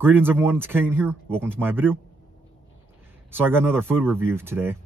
Greetings everyone, it's Cain here. Welcome to my video. So I got another food review today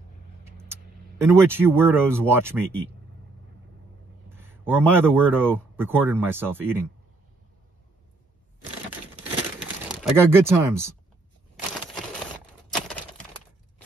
in which you weirdos watch me eat. Or am I the weirdo recording myself eating? I got Good Times.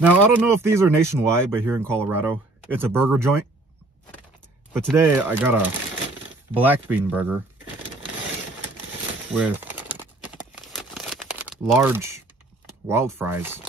Now, I don't know if these are nationwide, but here in Colorado, it's a burger joint. But today I got a black bean burger with large wild fries.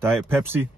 Diet Pepsi.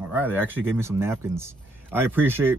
All right, they actually gave me some napkins. I appreciate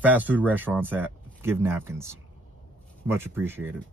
fast food restaurants that give napkins. Much appreciated.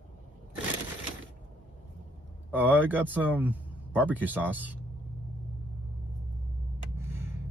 Uh, I got some barbecue sauce.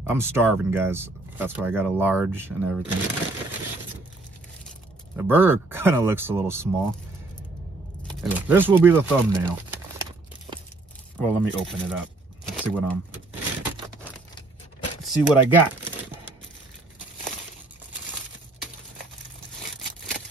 I'm starving, guys. That's why I got a large and everything. The burger kind of looks a little small. Anyway, this will be the thumbnail. Well, let me open it up. Let's see what I'm... Let's see what I got.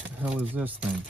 What the hell is this thing?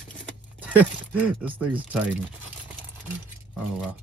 this thing's tiny. Oh, well.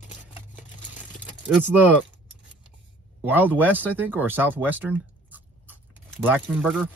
It's the Wild West, I think, or Southwestern Black Bean Burger.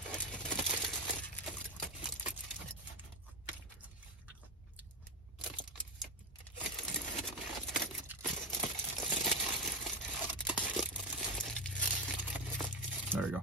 There we go.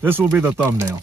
This will be the thumbnail.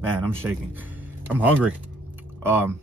Man, I'm shaking. I'm hungry. Um,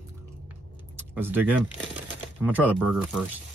let's dig in. I'm gonna try the burger first.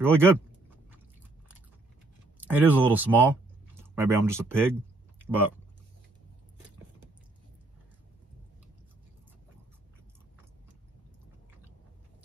It's really good. It is a little small. Maybe I'm just a pig, but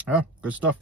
yeah, good stuff.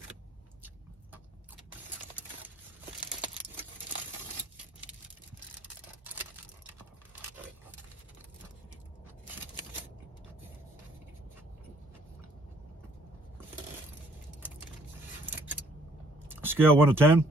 Scale 1 to 10.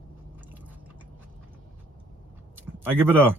I give it a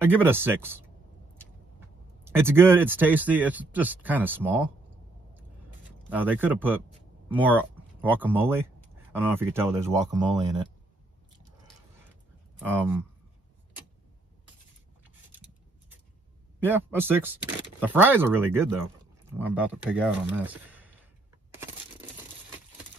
I give it a six. It's good. It's tasty. It's just kind of small. Uh, they could have put more guacamole. I don't know if you could tell there's guacamole in it. Um, yeah, a six. The fries are really good though. I'm about to pig out on this.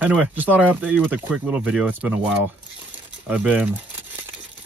Anyway, just thought I'd update you with a quick little video. It's been a while. I've been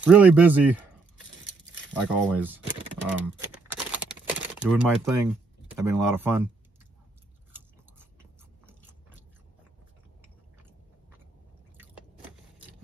really busy like always. Um, doing my thing. Having a lot of fun.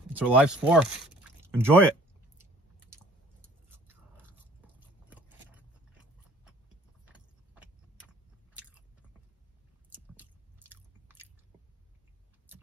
That's what life's for. Enjoy it.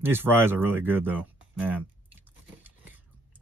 These fries are really good though, man.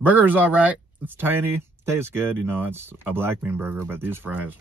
Burger's all right. It's tiny tastes good. You know, it's a black bean burger, but these fries.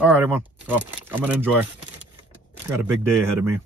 All right, everyone. Well, I'm to enjoy. Got a big day ahead of me.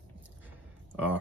Uh,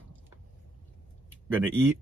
to eat.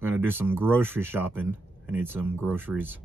I'm to do some grocery shopping. I need some groceries.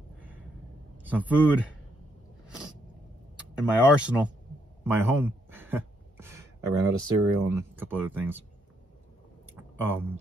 Some food in my arsenal, my home. I ran out of cereal and a couple other things. Um,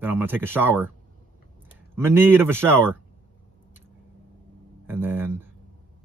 then I'm going to take a shower. I'm in need of a shower and then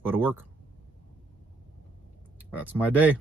go to work. That's my day.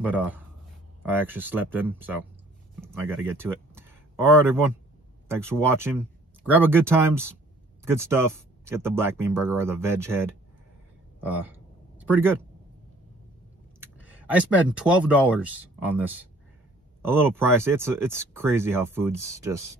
But uh, I actually slept in, so I got to get to it. All right, everyone. Thanks for watching. Grab a Good Times, good stuff. Get the black bean burger or the veg head. Uh, it's pretty good. I spent $12 on this. A little price. It's, it's crazy how food's just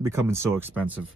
becoming so expensive.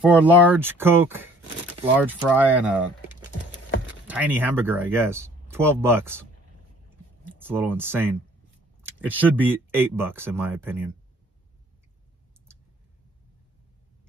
for a large Coke, large fry, and a tiny hamburger, I guess. 12 bucks. It's a little insane. It should be 8 bucks in my opinion.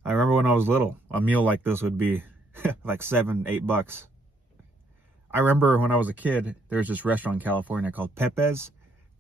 I remember when I was little, a meal like this would be like 7, 8 bucks. I remember when I was a kid, there was this restaurant in California called Pepe's.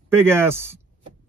Big ass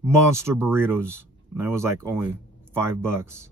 monster burritos. And it was like only 5 bucks.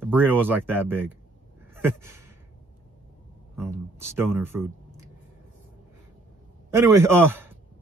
The burrito was like that big. um, stoner food. Anyway, uh,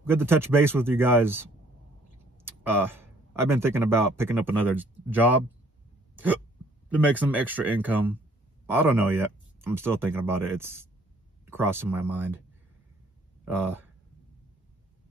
good to touch base with you guys. Uh, I've been thinking about picking up another job to make some extra income. I don't know yet. I'm still thinking about it. It's crossing my mind. Uh,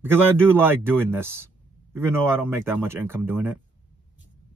because I do like doing this, even though I don't make that much income doing it.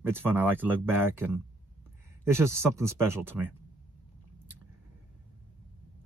It's fun. I like to look back and it's just something special to me.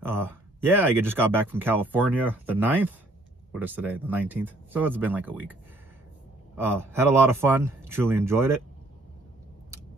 Uh, yeah, I just got back from California the 9th. What is today? The 19th. So it's been like a week. Uh, had a lot of fun. Truly enjoyed it.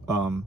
Um,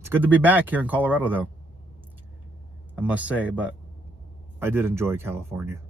it's good to be back here in Colorado, though. I must say, but I did enjoy California.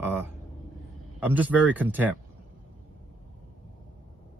Uh, I'm just very content.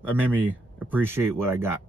That made me appreciate what I got.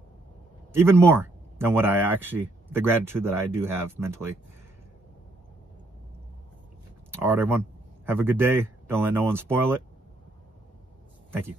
Even more than what I actually, the gratitude that I do have mentally. All right, everyone. Have a good day. Don't let no one spoil it. Thank you.